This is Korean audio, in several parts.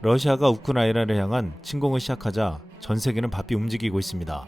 러시아가 우크라이나를 향한 침공을 시작하자 전 세계는 바삐 움직이고 있습니다.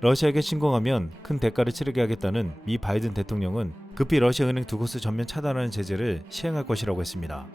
러시아에게 침공하면 큰 대가를 치르게 하겠다는 미 바이든 대통령은 급히 러시아 은행 두 곳을 전면 차단하는 제재를 시행할 것이라고 했습니다.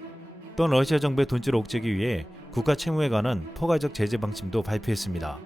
또한 러시아 정부의 돈줄을 옥죄기 위해 국가 채무에 관한 포괄적 제재 방침도 발표했습니다.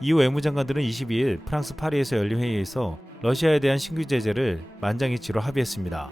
이후 외무장관들은 22일 프랑스 파리에서 열린 회의에서 러시아에 대한 신규 제재를 만장일치로 합의했습니다.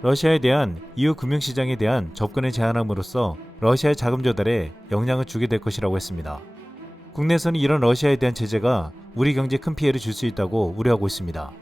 러시아에 대한 EU 금융시장에 대한 접근을 제한함으로써 러시아의 자금 조달에 영향을 주게 될 것이라고 했습니다. 국내에서는 이런 러시아에 대한 제재가 우리 경제에 큰 피해를 줄 수 있다고 우려하고 있습니다.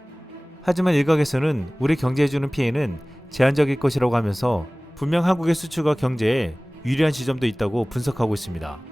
하지만 일각에서는 우리 경제에 주는 피해는 제한적일 것이라고 하면서 분명 한국의 수출과 경제에 유리한 지점도 있다고 분석하고 있습니다.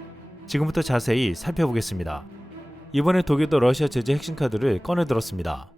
지금부터 자세히 살펴보겠습니다. 이번에 독일도 러시아 제재 핵심 카드를 꺼내들었습니다.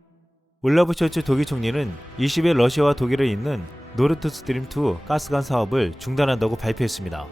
올라프 숄츠 독일 총리는 20일 러시아와 독일을 잇는 노르트 스트림 2 가스관 사업을 중단한다고 발표했습니다.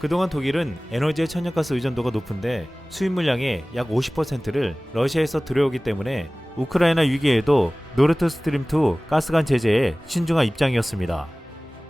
그동안 독일은 에너지의 천연가스 의존도가 높은데 수입 물량의 약 50%를 러시아에서 들여오기 때문에 우크라이나 위기에도 노르트 스트림 2 가스관 제재에 신중한 입장이었습니다.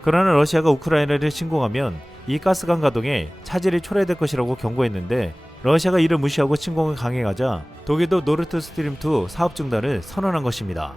그러나 러시아가 우크라이나를 침공하면 이 가스관 가동에 차질이 초래될 것이라고 경고했는데 러시아가 이를 무시하고 침공을 강행하자 독일도 노르트 스트림 2 사업 중단을 선언한 것입니다.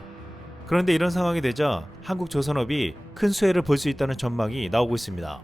그런데 이런 상황이 되자 한국 조선업이 큰 수혜를 볼 수 있다는 전망이 나오고 있습니다.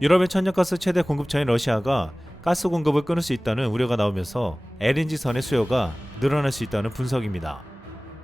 유럽의 천연가스 최대 공급처인 러시아가 가스 공급을 끊을 수 있다는 우려가 나오면서 LNG선의 수요가 늘어날 수 있다는 분석입니다.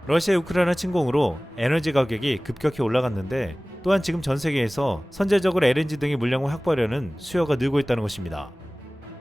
러시아 우크라이나 침공으로 에너지 가격이 급격히 올라갔는데 또한 지금 전 세계에서 선제적으로 LNG 등의 물량을 확보하려는 수요가 늘고 있다는 것입니다.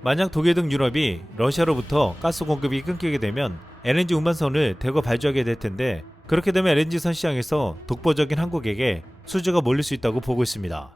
만약 독일 등 유럽이 러시아로부터 가스 공급이 끊기게 되면 LNG 운반선을 대거 발주하게 될 텐데 그렇게 되면 LNG선 시장에서 독보적인 한국에게 수주가 몰릴 수 있다고 보고 있습니다.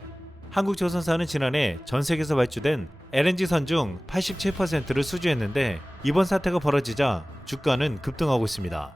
한국조선사는 지난해 전 세계에서 발주된 LNG선 중 87%를 수주했는데 이번 사태가 벌어지자 주가는 급등하고 있습니다.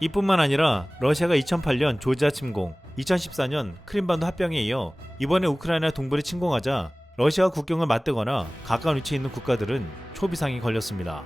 이뿐만 아니라 러시아가 2008년 조지아 침공, 2014년 크림반도 합병에 이어 이번에 우크라이나 동부를 침공하자 러시아와 국경을 맞대거나 가까운 위치에 있는 국가들은 초비상이 걸렸습니다.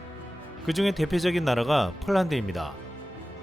그 중에 대표적인 나라가 폴란드입니다.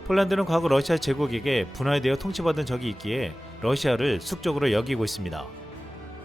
폴란드는 과거 러시아 제국에게 분할되어 통치받은 적이 있기에 러시아를 숙적으로 여기고 있습니다.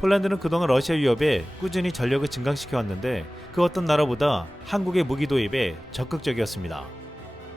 폴란드는 그동안 러시아 위협에 꾸준히 전력을 증강시켜 왔는데 그 어떤 나라보다 한국의 무기 도입에 적극적이었습니다.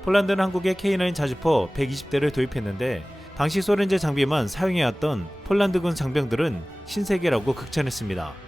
폴란드는 한국에 K9 자주포 120대를 도입했는데 당시 소련제 장비만 사용해왔던 폴란드군 장병들은 신세계라고 극찬했습니다.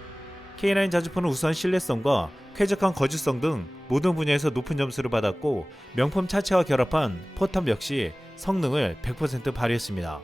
K9 자주포는 우선 신뢰성과 쾌적한 거주성 등 모든 분야에서 높은 점수를 받았고 명품 차체와 결합한 포탑 역시 성능을 100% 발휘했습니다.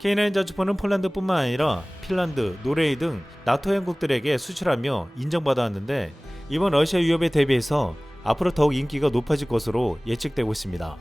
K9 자주포는 폴란드뿐만 아니라 핀란드, 노르웨이 등 나토 형국들에게 수출하며 인정받아왔는데 이번 러시아 위협에 대비해서 앞으로 더욱 인기가 높아질 것으로 예측되고 있습니다.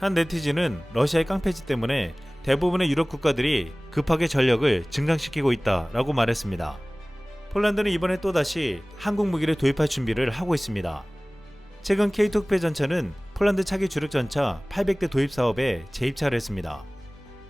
한 네티즌은 러시아의 깡패짓 때문에 대부분의 유럽 국가들이 급하게 전력을 증강시키고 있다라고 말했습니다. 폴란드는 이번에 또다시 한국 무기를 도입할 준비를 하고 있습니다. 최근 K2 흑배 전차는 폴란드 차기 주력 전차 800대 도입 사업에 재입차를 했습니다.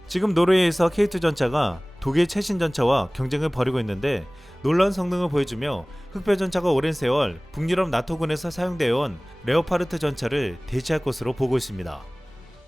지금 노르웨이에서 K2 전차가 독일 최신 전차와 경쟁을 벌이고 있는데 놀라운 성능을 보여주며 흑배 전차가 오랜 세월 북유럽 나토군에서 사용되어 온 레오파르트 전차를 대체할 것으로 보고 있습니다.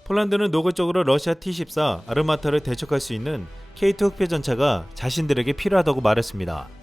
폴란드는 노골적으로 러시아 T-14 아르마타를 대적할 수 있는 K2 흑배 전차가 자신들에게 필요하다고 말했습니다.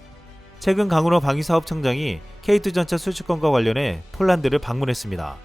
최근 강은호 방위사업청장이 K2 전차 수출권과 관련해 폴란드를 방문했습니다.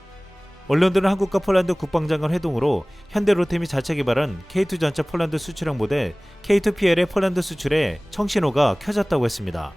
언론들은 한국과 폴란드 국방장관 회동으로 현대로템이 자체 개발한 K2 전차 폴란드 수출형 모델 K2PL의 폴란드 수출에 청신호가 켜졌다고 했습니다.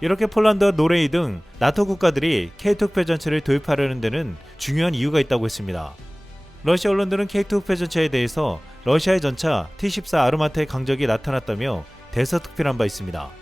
이렇게 폴란드와 노르웨이 등 나토 국가들이 K2 흑배 전차를 도입하려는 데는 중요한 이유가 있다고 했습니다. 러시아 언론들은 K2 흑배 전차에 대해서 러시아의 전차 T-14 아르마타의 강적이 나타났다며 대서특필한 바 있습니다.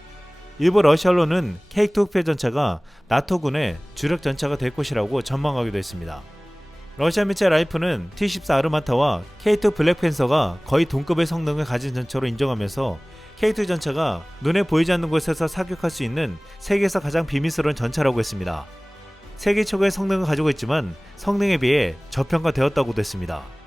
일부 러시아 언론은 K2 흑배 전차가 나토군의 주력 전차가 될 것이라고 전망하기도 했습니다. 러시아 매체 라이프는 T-14 아르마타와 K2 블랙팬서가 거의 동급의 성능을 가진 전차로 인정하면서 K2 전차가 눈에 보이지 않는 곳에서 사격할 수 있는 세계에서 가장 비밀스러운 전차라고 했습니다. 세계 최고의 성능을 가지고 있지만 성능에 비해 저평가되었다고도 했습니다.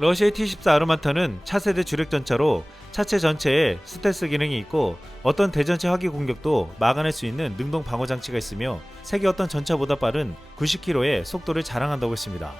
러시아의 T-14 아르마타는 차세대 주력 전차로 차체 전체에 스텔스 기능이 있고 어떤 대전체 화기 공격도 막아낼 수 있는 능동 방어 장치가 있으며 세계 어떤 전차보다 빠른 90km의 속도를 자랑한다고 했습니다.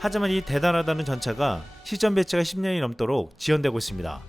하지만 이 대단하다는 전차가 시전 배치가 10년이 넘도록 지연되고 있습니다.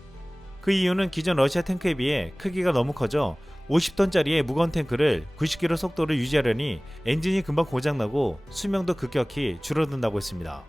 그 이유는 기존 러시아 탱크에 비해 크기가 너무 커져 50톤짜리의 무거운 탱크를 90km 속도를 유지하려니 엔진이 금방 고장나고 수명도 급격히 줄어든다고 했습니다.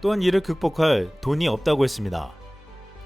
또한 이를 극복할 돈이 없다고 했습니다.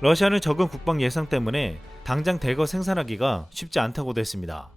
러시아는 적은 국방 예상 때문에 당장 대거 생산하기가 쉽지 않다고도 했습니다.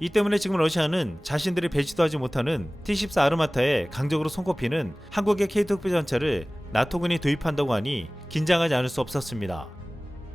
이 때문에 지금 러시아는 자신들이 배치도 하지 못하는 T-14 아르마타에 강적으로 손꼽히는 한국의 K-특배 전차를 나토군이 도입한다고 하니 긴장하지 않을 수 없었습니다.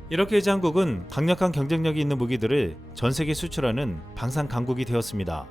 이렇게 이제 한국은 강력한 경쟁력이 있는 무기들을 전 세계 수출하는 방산 강국이 되었습니다.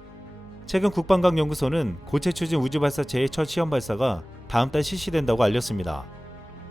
최근 국방과학연구소는 고체 추진 우주발사체의 첫 시험 발사가 다음 달 실시된다고 알렸습니다.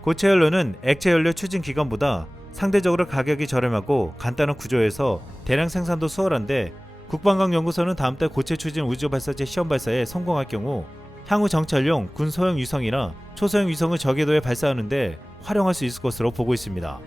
고체 연료는 액체 연료 추진 기관보다 상대적으로 가격이 저렴하고 간단한 구조여서 대량 생산도 수월한데 국방과학연구소는 다음 달 고체 추진 우주 발사체 시험 발사에 성공할 경우 향후 정찰용 군 소형 위성이나 초소형 위성을 저궤도에 발사하는데 활용할 수 있을 것으로 보고 있습니다.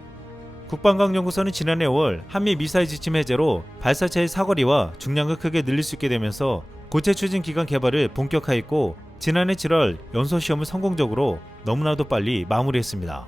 국방과학연구소는 지난해 5월 한미 미사일 지침 해제로 발사체의 사거리와 중량을 크게 늘릴 수 있게 되면서 고체 추진 기관 개발을 본격화했고 지난해 7월 연소 시험을 성공적으로 너무나도 빨리 마무리했습니다.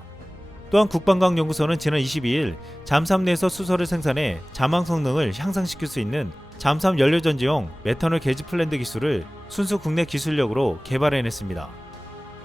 또한 국방과학연구소는 지난 22일 잠수함 내에서 수소를 생산해 자망 성능을 향상시킬 수 있는 잠수함 연료전지용 메탄올 게지 플랜드 기술을 순수 국내 기술력으로 개발해냈습니다.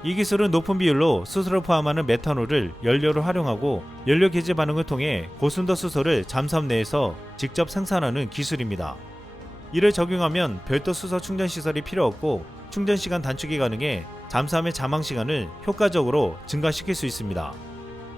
이 기술은 높은 비율로 수소를 포함하는 메탄올을 연료로 활용하고 연료 개지 반응을 통해 고순도 수소를 잠수함 내에서 직접 생산하는 기술입니다. 이를 적용하면 별도 수소 충전 시설이 필요 없고 충전 시간 단축이 가능해 잠수함의 자망 시간을 효과적으로 증가시킬 수 있습니다.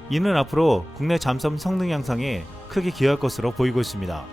이는 앞으로 국내 잠수함 성능 향상에 크게 기여할 것으로 보이고 있습니다.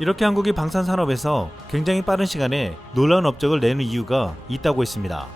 이렇게 한국이 방산 산업에서 굉장히 빠른 시간에 놀라운 업적을 내는 이유가 있다고 했습니다.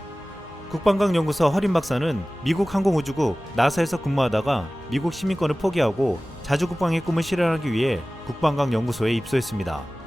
국방과학연구소 허린 박사는 미국 항공우주국 나사에서 근무하다가 미국 시민권을 포기하고 자주국방의 꿈을 실현하기 위해 국방과학연구소에 입소했습니다.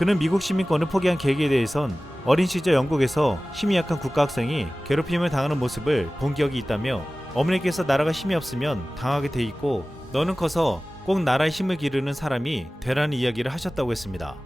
그는 미국 시민권을 포기한 계기에 대해선 어린 시절 영국에서 힘이 약한 국가 학생이 괴롭힘을 당하는 모습을 본 기억이 있다며 어머니께서 나라가 힘이 없으면 당하게 돼 있고 너는 커서 꼭 나라의 힘을 기르는 사람이 되라는 이야기를 하셨다고 했습니다.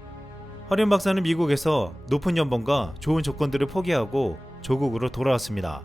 허린 박사는 미국에서 높은 연봉과 좋은 조건들을 포기하고 조국으로 돌아왔습니다.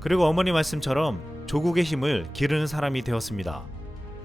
그리고 어머니 말씀처럼 조국의 힘을 기르는 사람이 되었습니다.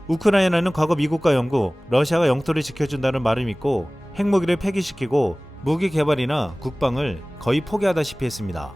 우크라이나는 과거 미국과 영국, 러시아가 영토를 지켜준다는 말을 믿고 핵무기를 폐기시키고 무기 개발이나 국방을 거의 포기하다시피 했습니다.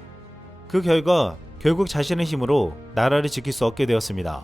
그 결과 결국 자신의 힘으로 나라를 지킬 수 없게 되었습니다.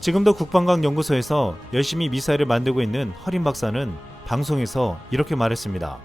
지금도 국방과학 연구소에서 열심히 미사일을 만들고 있는 허린 박사는 방송에서 이렇게 말했습니다.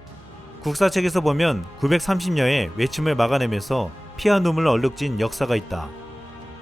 국사책에서 보면 930여의 외침을 막아내면서 피와 눈물을 얼룩진 역사가 있다.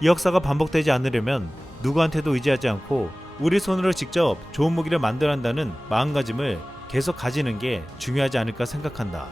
이 역사가 반복되지 않으려면 누구한테도 의지하지 않고 우리 손으로 직접 좋은 무기를 만들어 한다는 마음가짐을 계속 가지는 게 중요하지 않을까 생각한다.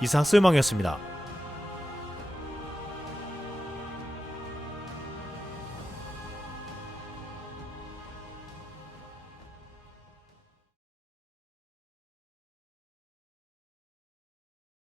이상 쓸망이었습니다.